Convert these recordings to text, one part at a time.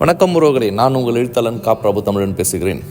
வணக்கம் உறவுகளே நான் உங்கள் எழுத்தாளன் கா பிரபு தமிழன் பேசுகிறேன்.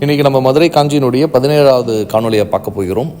இன்றைக்கி நம்ம மதுரை காஞ்சியினுடைய பதினேழாவது காணொலியை பார்க்க போகிறோம்.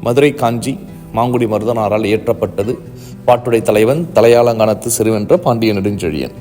மதுரை காஞ்சி மாங்குடி மருதனாரால் இயற்றப்பட்டது பாட்டுடை தலைவன் தலையாலங்கானத்து சிறுவென்ற பாண்டிய நெடுஞ்செழியன்.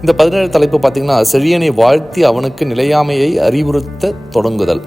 இந்த பதினேழு தலைப்பு பார்த்தீங்கன்னா செழியனை வாழ்த்தி அவனுக்கு நிலையாமையை அறிவுறுத்த தொடங்குதல்.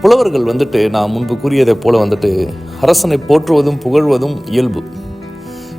புலவர்கள் வந்துட்டு நான் முன்பு கூறியதைப் போல வந்துட்டு அரசனை போற்றுவதும் புகழ்வதும் இயல்பு.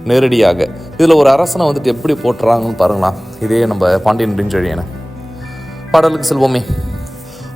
நேரடியாக. இதில் ஒரு அரசனை வந்துட்டு எப்படி போட்டுறாங்கன்னு பாருங்களா இதே நம்ம பாண்டியன் நெடுஞ்செழியனை. பாடலுக்கு செல்வோமே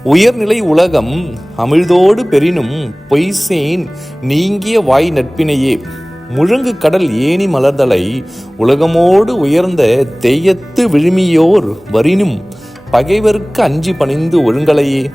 உயர்நிலை உலகம் அமிழ்தோடு பெரினும் பொய்சேன் நீங்கிய வாய் நட்பினையே. முழங்கு கடல் ஏணி மலர்தலை உலகமோடு உயர்ந்த தெய்யத்து விழுமியோர் வரினும் பகைவர்க்கு அஞ்சி பணிந்து ஒழுங்கலையே.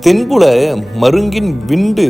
தென்புல மருங்கின் விண்டு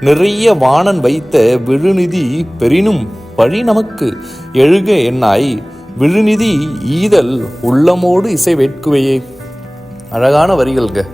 நிறைய வாணன் வைத்த விழுநிதி பெரினும் பழி நமக்கு எழுக என்னாய்? விழுநிதி ஈதல் உள்ளமோடு இசை வேட்குவையே. அழகான வரிகள்க.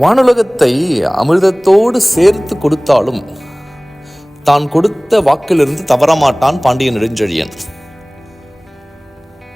வானுலகத்தை அமிர்தத்தோடு சேர்த்து கொடுத்தாலும் தான் கொடுத்த வாக்கிலிருந்து தவறமாட்டான் பாண்டிய நெடுஞ்செழியன்.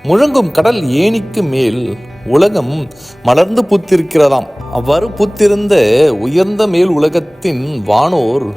முழங்கும் கடல் ஏணிக்கு மேல் உலகம் மலர்ந்து பூத்திருக்கிறதாம். அவ்வாறு பூத்திருந்த உயர்ந்த மேல் உலகத்தின் வானோர்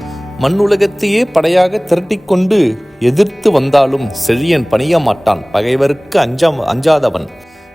மண்ணுலகத்தையே படையாக திரட்டிக்கொண்டு எதிர்த்து வந்தாலும் செழியன் பணிய மாட்டான். பகைவருக்கு அஞ்சா அஞ்சாதவன்.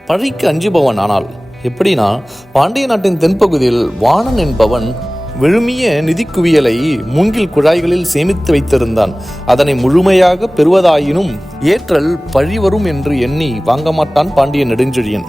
பழிக்கு அஞ்சுபவன் ஆனால் எப்படின்னா பாண்டிய நாட்டின் தென்பகுதியில் வாணன் என்பவன் விழுமிய நிதிக்குவியலை மூங்கில் குழாய்களில் சேமித்து வைத்திருந்தான். அதனை முழுமையாக பெறுவதாயினும் ஏற்றல் பழி வரும் என்று எண்ணி வாங்க மாட்டான் பாண்டிய நெடுஞ்செழியன்.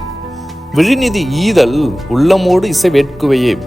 விழிநிதி ஈதல் உள்ளமோடு இசை வேட்குவையே.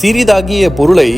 சிறிதாகிய பொருளை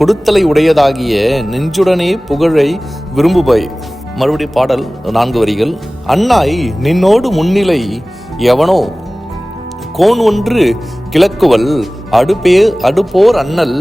கொடுத்தலை உடையதாகிய நெஞ்சுடனே புகழை விரும்புபை மறுபடி பாடல் நான்கு வரிகள். அண்ணாய் நின்னோடு முன்னிலை எவனோ? கோன் ஒன்று கிழக்குவல் அடுப்பே அடுப்போர் அண்ணல்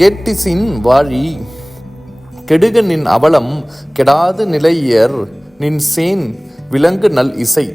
கேட்டிசின் வாழி. கெடுக நின் அவலம் கெடாது நிலையர் நின் சேன் விலங்கு நல் இசை.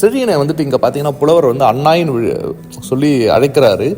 சிறியனை வந்துட்டு இங்கே பார்த்தீங்கன்னா புலவர் வந்து அண்ணாயின் சொல்லி அழைக்கிறாரு.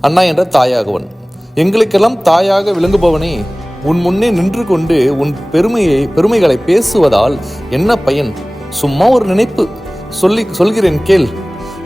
அண்ணா என்ற தாயாகவன். எங்களுக்கெல்லாம் தாயாக விளங்குபவனே உன் முன்னே நின்று கொண்டு உன் பெருமையை பெருமைகளை பேசுவதால் என்ன பயன்? சும்மா ஒரு நினைப்பு. சொல்லி சொல்கிறேன் கேள்.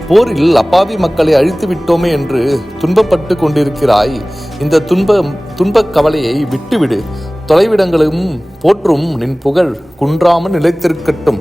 போரில் அப்பாவி மக்களை அழித்து விட்டோமே என்று துன்பப்பட்டு கொண்டிருக்கிறாய். இந்த துன்ப துன்பக் கவலையை விட்டுவிடு. தொலைவிடங்களும் போற்றும் நின் புகழ் குன்றாமல் நிலைத்திருக்கட்டும்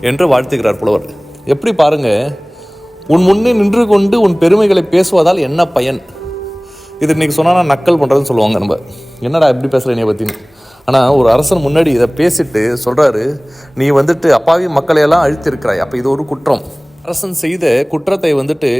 என்று வாழ்த்துகிறார் புலவர். எப்படி பாருங்க உன் முன்னே நின்று கொண்டு உன் பெருமைகளை பேசுவதால் என்ன பயன்? இது இன்னைக்கு சொன்னால் நக்கல் பண்ணுறதுன்னு சொல்லுவாங்க நம்ம. என்னடா எப்படி பேசுகிற என்னைய பற்றின்னு ஆனால் ஒரு அரசன் முன்னாடி இதை பேசிட்டு சொல்கிறாரு நீ வந்துட்டு அப்பாவி மக்களையெல்லாம் அழித்திருக்கிறாய். அப்போ இது ஒரு குற்றம். அரசன் செய்த குற்றத்தை வந்துட்டு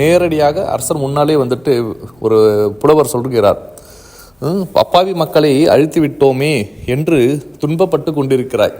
நேரடியாக அரசர் முன்னாலே வந்துட்டு ஒரு புலவர் சொல்கிறார். அப்பாவி மக்களை அழித்து விட்டோமே என்று துன்பப்பட்டு கொண்டிருக்கிறாய்.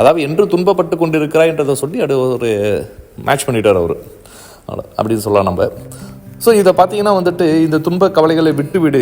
அதாவது என்று துன்பப்பட்டு கொண்டிருக்கிறாய் என்றதை சொல்லி அது ஒரு மேட்ச் பண்ணிட்டார் அவர். அப்படின்னு சொல்லலாம் நம்ம. ஸோ இதை பார்த்தீங்கன்னா வந்துட்டு இந்த துன்ப கவலைகளை விட்டுவிடு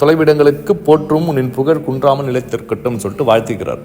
தொலைவிடங்களுக்கு போற்றும் நின் புகழ் குன்றாமல் நிலைத்திருக்கட்டும் சொல்லிட்டு வாழ்த்துக்கிறார்.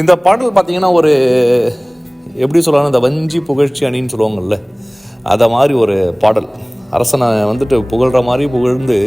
இந்த பாடல் பார்த்தீங்கன்னா ஒரு எப்படி சொல்லலாம் இந்த வஞ்சி புகழ்ச்சி அணின்னு சொல்லுவாங்கல்ல அதை மாதிரி ஒரு பாடல். அரசனை வந்துட்டு புகழ்கிற மாதிரி புகழ்ந்து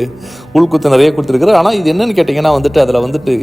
உள்குத்து நிறைய கொடுத்துருக்குறாரு. ஆனால் இது என்னன்னு கேட்டிங்கன்னா வந்துட்டு அதில் வந்துட்டு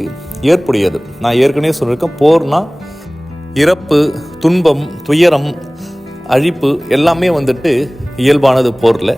ஏற்புடையது. நான் ஏற்கனவே சொல்லியிருக்கேன் போர்னா இறப்பு துன்பம் துயரம் அழிப்பு எல்லாமே வந்துட்டு இயல்பானது போரில்.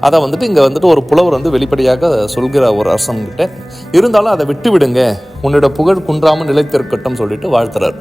அதை வந்துட்டு இங்கே வந்துட்டு ஒரு புலவர் வந்து வெளிப்படையாக சொல்கிற ஒரு அரசன்கிட்ட இருந்தாலும் அதை விட்டு விடுங்க உன்னோட புகழ் குன்றாமல் நிலைத்திருக்கட்டும் சொல்லிட்டு வாழ்த்துறார்.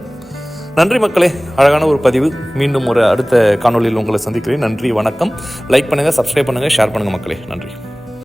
நன்றி மக்களே. அழகான ஒரு பதிவு. மீண்டும் ஒரு அடுத்த காணொளியில் உங்களை சந்திக்கிறேன். நன்றி. வணக்கம். லைக் பண்ணுங்கள் சப்ஸ்கிரைப் பண்ணுங்கள் ஷேர் பண்ணுங்கள் மக்களே. நன்றி.